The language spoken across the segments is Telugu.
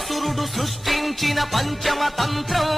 అసురుడు సృష్టించిన పంచమ తంత్రం.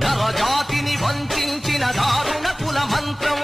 నరజాతిని వంచిన దారుణ కుల మంత్రం.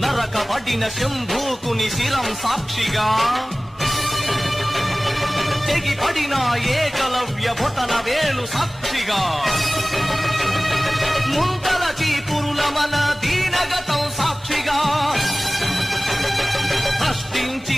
నరకబడిన శంభూకుని శిరం సాక్షిగా. తెగిపడిన ఏకలవ్య బొటన వేలు సాక్షిగా.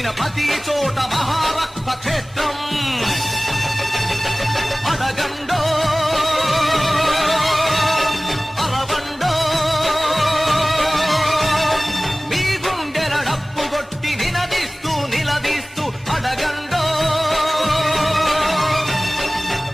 ప్రశ్నించిన ప్రతి చోట మహారక్త క్షేత్రం. అడగండో అరవండో మీ గుండెల డప్పు కొట్టి నినదిస్తూ నిలదీస్తూ అడగండో.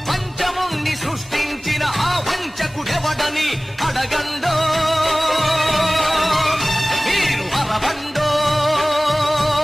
పంచముణ్ణి సృష్టించిన ఆ వంచకుడెవడని అడగండో.